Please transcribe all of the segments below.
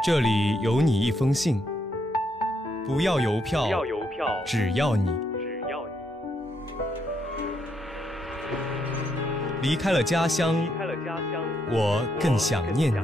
这里有你一封信，不要邮票，不要邮票，只要你只要你离开了家乡，离开了家乡，我更想念你。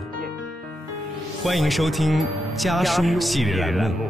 欢迎收听家家书系列栏目。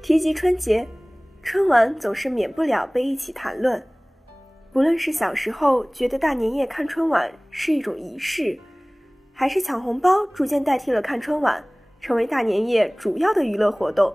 提及春节，春晚总是免不了被一起谈论。不论是小时候觉得大年夜看春晚是一种仪式，还是抢红包逐渐代替了看春晚，成为大年夜主要的娱乐活动，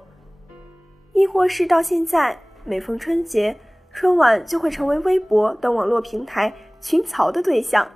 亦或是到现在每逢春节，春晚就会成为微博等网络平台群嘲的对象。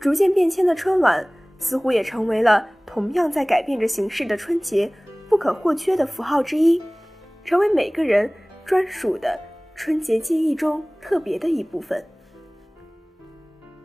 逐渐变迁的春晚，似乎也成为了同样在改变着形式的春节不可或缺的符号之一，成为每个人专属的春节记忆中特别的一部分。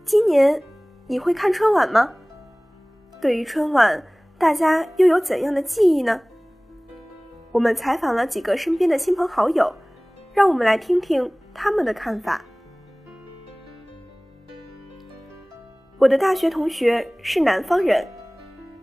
今年你会看春晚吗？对于春晚，大家又有怎样的记忆呢？我们采访了几个身边的亲朋好友，让我们来听听他们的看法。我的大学同学是南方人，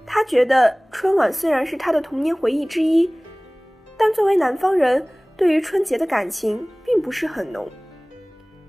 他觉得春晚虽然是他的童年回忆之一，但作为南方人，对于春节的感情并不是很浓。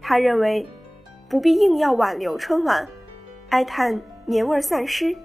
他认为，不必硬要挽留春晚，哀叹年味儿散失。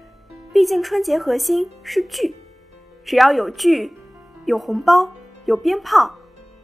毕竟春节核心是聚，只要有聚，有红包，有鞭炮，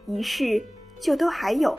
仪式就都还有。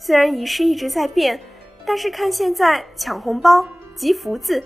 虽然仪式一直在变。但是看现在抢红包、集福字、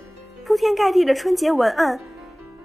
铺天盖地的春节文案，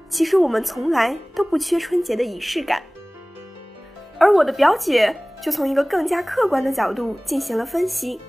其实我们从来都不缺春节的仪式感。而我的表姐就从一个更加客观的角度进行了分析，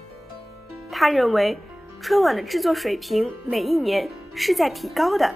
她认为春晚的制作水平每一年是在提高的，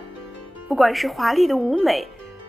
不管是华丽的舞美，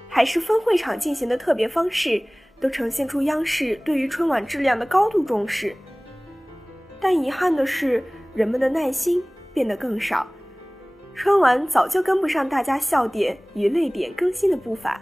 还是分会场进行的特别方式，都呈现出央视对于春晚质量的高度重视。但遗憾的是。人们的耐心变得更少，春晚早就跟不上大家笑点与泪点更新的步伐。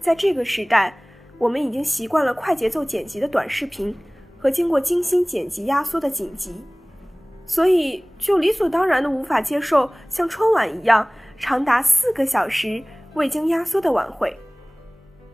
在这个时代，我们已经习惯了快节奏剪辑的短视频和经过精心剪辑压缩的剪辑，所以就理所当然的无法接受像春晚一样长达四个小时未经压缩的晚会。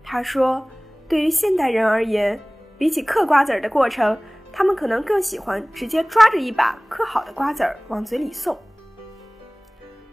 他说：“对于现代人而言，比起嗑瓜子儿的过程。”他们可能更喜欢直接抓着一把嗑好的瓜子儿往嘴里送。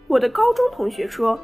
我的高中同学说，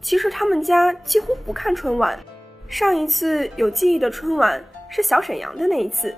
其实他们家几乎不看春晚，上一次有记忆的春晚是小沈阳的那一次。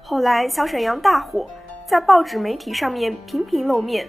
后来小沈阳大火，在报纸媒体上面频频露面，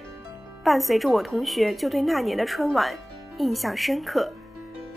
伴随着我同学就对那年的春晚印象深刻。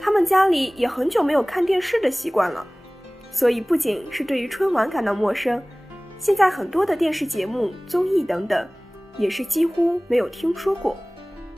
他们家里也很久没有看电视的习惯了，所以不仅是对于春晚感到陌生。现在很多的电视节目、综艺等等，也是几乎没有听说过。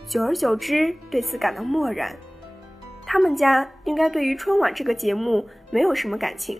久而久之，对此感到漠然。他们家应该对于春晚这个节目没有什么感情。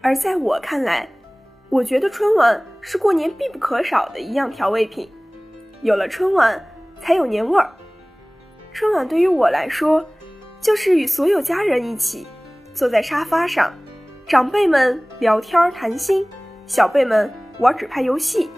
而在我看来，我觉得春晚是过年必不可少的一样调味品。有了春晚，才有年味儿。春晚对于我来说，就是与所有家人一起坐在沙发上。长辈们聊天谈心，小辈们玩纸牌游戏，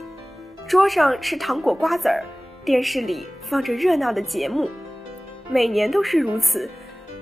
桌上是糖果瓜子儿，电视里放着热闹的节目，每年都是如此，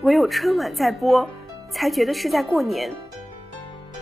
唯有春晚在播，才觉得是在过年。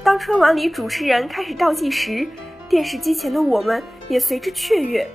当春晚里主持人开始倒计时，电视机前的我们也随之雀跃。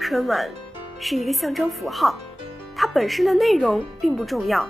春晚是一个象征符号，它本身的内容并不重要。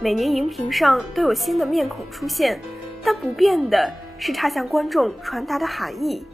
每年荧屏上都有新的面孔出现，但不变的是它向观众传达的含义：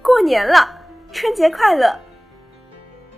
过年了，春节快乐。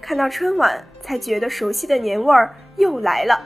看到春晚，才觉得熟悉的年味儿又来了。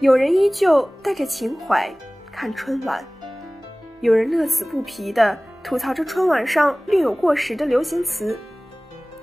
有人依旧带着情怀看春晚，有人乐此不疲地吐槽着春晚上略有过时的流行词，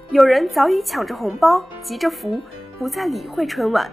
有人早已抢着红包，急着福，不再理会春晚。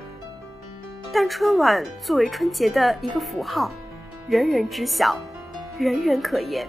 但春晚作为春节的一个符号，人人知晓，人人可言。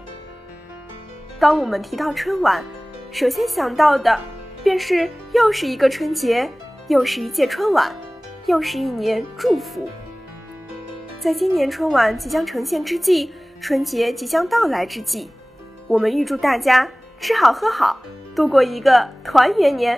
当我们提到春晚，首先想到的便是又是一个春节，又是一届春晚，又是一年祝福。在今年春晚即将呈现之际，春节即将到来之际，我们预祝大家吃好喝好，度过一个团圆年。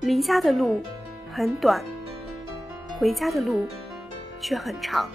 离家的路很短，回家的路却很长。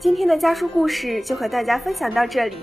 今天的家书故事就和大家分享到这里，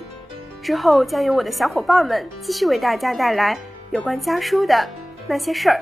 之后将由我的小伙伴们继续为大家带来有关家书的那些事儿。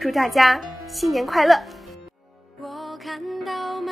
祝大家新年快乐！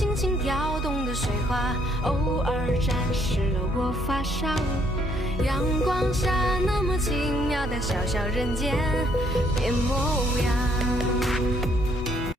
轻轻跳动的水花，偶尔沾湿了我发梢。阳光下那么奇妙的小小人间变模样。